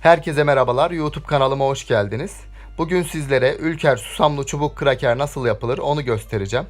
Herkese merhabalar. YouTube kanalıma hoş geldiniz. Bugün sizlere Ülker susamlı çubuk kraker nasıl yapılır onu göstereceğim.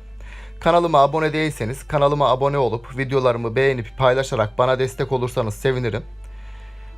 Kanalıma abone değilseniz kanalıma abone olup videolarımı beğenip paylaşarak bana destek olursanız sevinirim.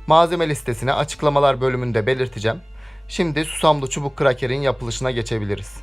Malzeme listesini açıklamalar bölümünde belirteceğim. Şimdi susamlı çubuk krakerin yapılışına geçebiliriz.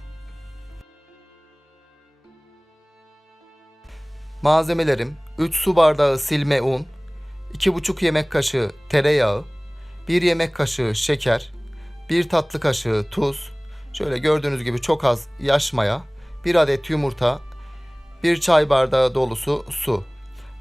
Malzemelerim 3 su bardağı silme un, 2,5 yemek kaşığı tereyağı, 1 yemek kaşığı şeker, 1 tatlı kaşığı tuz, şöyle gördüğünüz gibi çok az yaş maya, 1 adet yumurta, 1 çay bardağı dolusu su.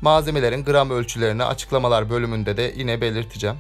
Malzemelerin gram ölçülerini açıklamalar bölümünde de yine belirteceğim.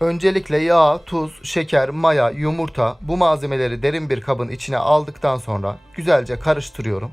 Öncelikle yağ, tuz, şeker, maya, yumurta bu malzemeleri derin bir kabın içine aldıktan sonra güzelce karıştırıyorum.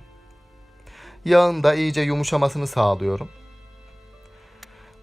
Yağın da iyice yumuşamasını sağlıyorum.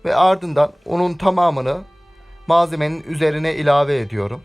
Ve ardından unun tamamını malzemenin üzerine ilave ediyorum.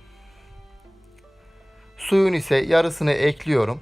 Suyun ise yarısını ekliyorum.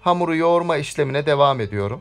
Hamuru yoğurma işlemine devam ediyorum.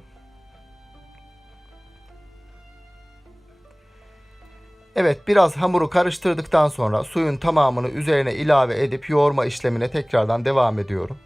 Evet biraz hamuru karıştırdıktan sonra suyun tamamını üzerine ilave edip yoğurma işlemine tekrardan devam ediyorum.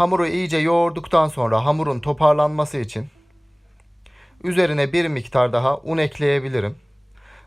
Hamuru iyice yoğurduktan sonra hamurun toparlanması için üzerine bir miktar daha un ekleyebilirim.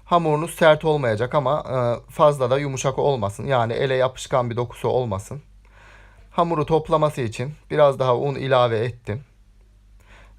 Hamurunuz sert olmayacak ama e, fazla da yumuşak olmasın. Yani ele yapışkan bir dokusu olmasın. Hamuru toplaması için biraz daha un ilave ettim.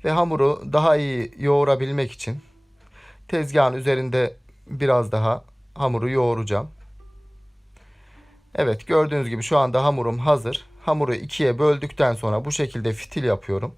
Ve hamuru daha iyi yoğurabilmek için tezgahın üzerinde biraz daha hamuru yoğuracağım. Evet gördüğünüz gibi şu anda hamurum hazır. Hamuru ikiye böldükten sonra bu şekilde fitil yapıyorum.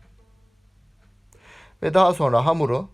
Ve daha sonra hamuru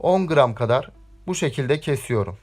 10 gram kadar bu şekilde kesiyorum.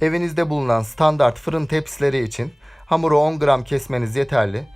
Evinizde bulunan standart fırın tepsileri için hamuru 10 gram kesmeniz yeterli.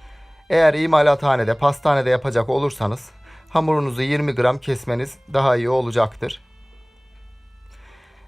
Eğer imalathanede, pastanede yapacak olursanız hamurunuzu 20 gram kesmeniz daha iyi olacaktır.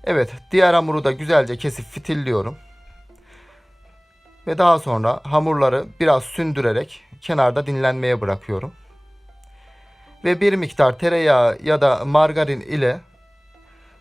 Evet, diğer hamuru da güzelce kesip fitilliyorum. Ve daha sonra hamurları biraz sündürerek kenarda dinlenmeye bırakıyorum. Ve bir miktar tereyağı ya da margarin ile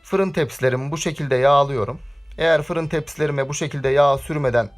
fırın tepsilerimi bu şekilde yağlıyorum. Eğer fırın tepsilerime bu şekilde yağ sürmeden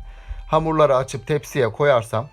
hamurları açıp tepsiye koyarsam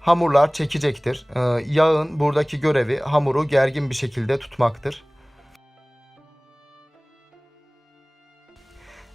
hamurlar çekecektir. Ee, yağın buradaki görevi hamuru gergin bir şekilde tutmaktır.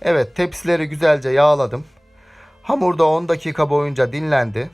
Evet tepsileri güzelce yağladım. Hamur da 10 dakika boyunca dinlendi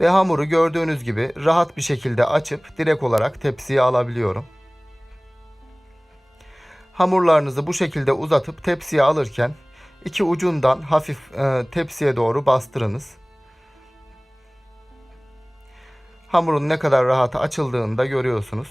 ve hamuru gördüğünüz gibi rahat bir şekilde açıp direkt olarak tepsiye alabiliyorum. Hamurlarınızı bu şekilde uzatıp tepsiye alırken iki ucundan hafif e, tepsiye doğru bastırınız. Hamurun ne kadar rahat açıldığını da görüyorsunuz.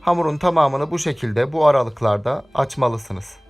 Hamurun tamamını bu şekilde bu aralıklarda açmalısınız.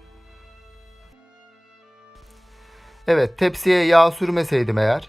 Evet tepsiye yağ sürmeseydim eğer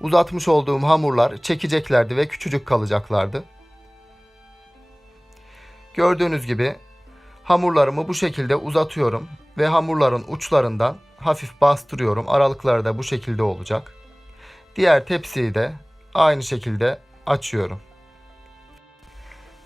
uzatmış olduğum hamurlar çekeceklerdi ve küçücük kalacaklardı. Gördüğünüz gibi hamurlarımı bu şekilde uzatıyorum ve hamurların uçlarından hafif bastırıyorum. Aralıkları da bu şekilde olacak. Diğer tepsiyi de aynı şekilde açıyorum.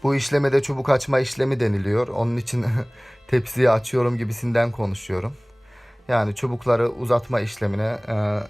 Bu işleme de çubuk açma işlemi deniliyor. Onun için tepsiyi açıyorum gibisinden konuşuyorum. Yani çubukları uzatma işlemine e,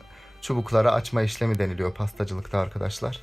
çubukları açma işlemi deniliyor pastacılıkta arkadaşlar.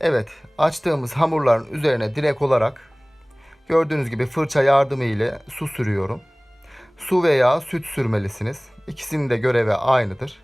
Evet açtığımız hamurların üzerine direkt olarak gördüğünüz gibi fırça yardımı ile su sürüyorum. Su veya süt sürmelisiniz. İkisinin de görevi aynıdır.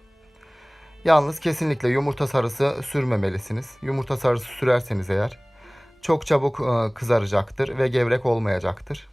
Yalnız kesinlikle yumurta sarısı sürmemelisiniz. Yumurta sarısı sürerseniz eğer çok çabuk e, kızaracaktır ve gevrek olmayacaktır.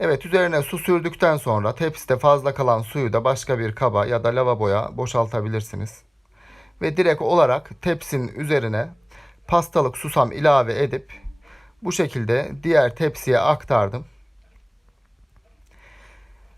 Evet üzerine su sürdükten sonra tepside fazla kalan suyu da başka bir kaba ya da lavaboya boşaltabilirsiniz. Ve direkt olarak tepsinin üzerine pastalık susam ilave edip bu şekilde diğer tepsiye aktardım.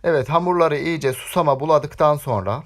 Evet hamurları iyice susama buladıktan sonra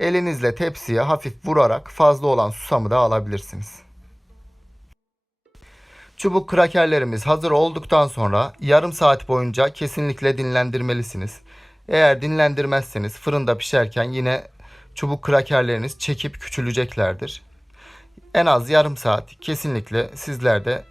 elinizle tepsiye hafif vurarak fazla olan susamı da alabilirsiniz. Çubuk krakerlerimiz hazır olduktan sonra yarım saat boyunca kesinlikle dinlendirmelisiniz. Eğer dinlendirmezseniz fırında pişerken yine çubuk krakerleriniz çekip küçüleceklerdir. En az yarım saat kesinlikle sizler de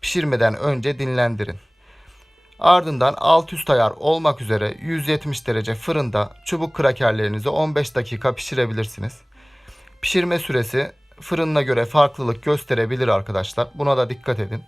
pişirmeden önce dinlendirin. Ardından alt üst ayar olmak üzere 170 derece fırında çubuk krakerlerinizi 15 dakika pişirebilirsiniz. Pişirme süresi fırınına göre farklılık gösterebilir arkadaşlar. Buna da dikkat edin.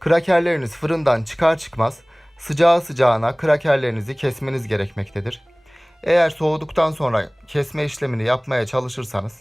Krakerleriniz fırından çıkar çıkmaz sıcağı sıcağına krakerlerinizi kesmeniz gerekmektedir. Eğer soğuduktan sonra kesme işlemini yapmaya çalışırsanız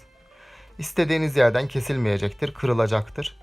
istediğiniz yerden kesilmeyecektir, kırılacaktır.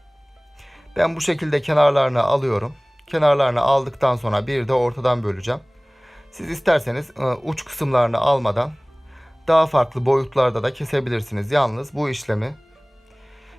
Ben bu şekilde kenarlarını alıyorum. Kenarlarını aldıktan sonra bir de ortadan böleceğim. Siz isterseniz e, uç kısımlarını almadan daha farklı boyutlarda da kesebilirsiniz. Yalnız bu işlemi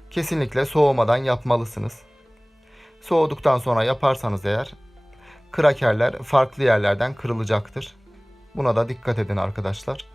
kesinlikle soğumadan yapmalısınız. Soğuduktan sonra yaparsanız eğer krakerler farklı yerlerden kırılacaktır. Buna da dikkat edin arkadaşlar.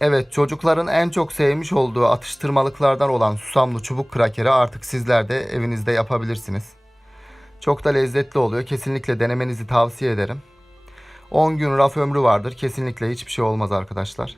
Evet çocukların en çok sevmiş olduğu atıştırmalıklardan olan susamlı çubuk krakeri artık sizler de evinizde yapabilirsiniz. Çok da lezzetli oluyor. Kesinlikle denemenizi tavsiye ederim. 10 gün raf ömrü vardır. Kesinlikle hiçbir şey olmaz arkadaşlar.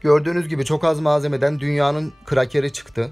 Gördüğünüz gibi çok az malzemeden dünyanın krakeri çıktı.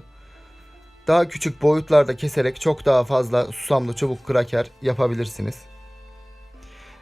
Daha küçük boyutlarda keserek çok daha fazla susamlı çubuk kraker yapabilirsiniz.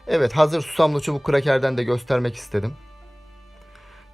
Evet hazır susamlı çubuk krakerden de göstermek istedim.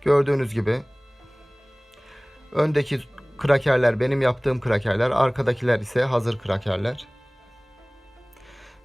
Gördüğünüz gibi öndeki krakerler benim yaptığım krakerler, arkadakiler ise hazır krakerler.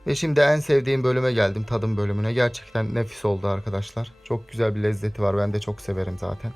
Ve şimdi en sevdiğim bölüme geldim, tadım bölümüne. Gerçekten nefis oldu arkadaşlar. Çok güzel bir lezzeti var. Ben de çok severim zaten.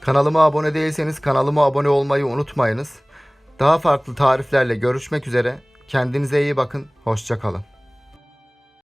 Kanalıma abone değilseniz kanalıma abone olmayı unutmayınız. Daha farklı tariflerle görüşmek üzere. Kendinize iyi bakın. Hoşçakalın.